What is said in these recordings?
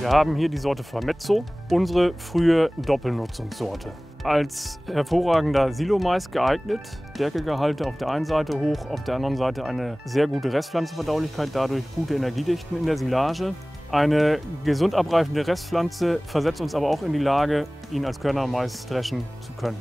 Wir haben hier die Sorte Famezzo, unsere frühe Doppelnutzungssorte. Als hervorragender Silomais geeignet, Stärkegehalte auf der einen Seite hoch, auf der anderen Seite eine sehr gute Restpflanzenverdaulichkeit, dadurch gute Energiedichten in der Silage. Eine gesund abreifende Restpflanze versetzt uns aber auch in die Lage, ihn als Körnermais dreschen zu können.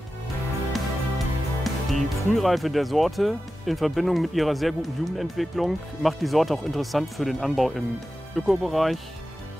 Die Frühreife der Sorte in Verbindung mit ihrer sehr guten Jugendentwicklung macht die Sorte auch interessant für den Anbau im Ökobereich,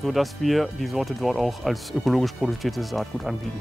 sodass wir die Sorte dort auch als ökologisch produzierte Saatgut anbieten.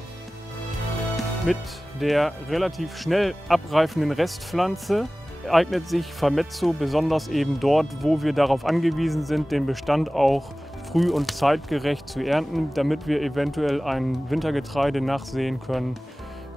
Mit der relativ schnell abreifenden Restpflanze eignet sich Famezzo besonders eben dort, wo wir darauf angewiesen sind, den Bestand auch früh und zeitgerecht zu ernten, damit wir eventuell ein Wintergetreide nachsehen können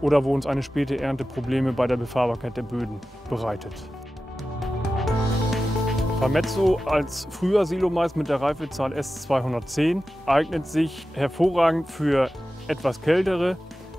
oder wo uns eine späte Ernte Probleme bei der Befahrbarkeit der Böden bereitet. Famezzo als früher Silomais mit der Reifezahl S210 eignet sich hervorragend für etwas kältere,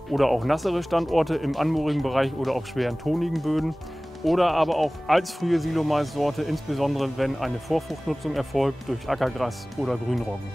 oder auch nassere Standorte im anmoorigen Bereich oder auf schweren tonigen Böden oder aber auch als frühe Silomaissorte, insbesondere wenn eine Vorfruchtnutzung erfolgt durch Ackergras oder Grünroggen.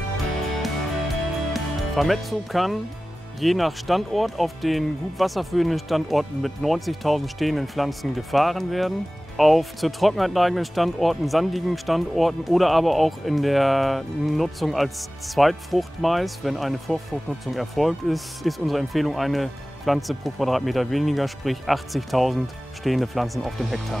Famezzo kann je nach Standort auf den gut wasserführenden Standorten mit 90.000 stehenden Pflanzen gefahren werden auf zur Trockenheit neigenden Standorten, sandigen Standorten oder aber auch in der Nutzung als Zweitfruchtmais, wenn eine Vorfruchtnutzung erfolgt ist, ist unsere Empfehlung eine Pflanze pro Quadratmeter weniger, sprich 80.000 stehende Pflanzen auf dem Hektar.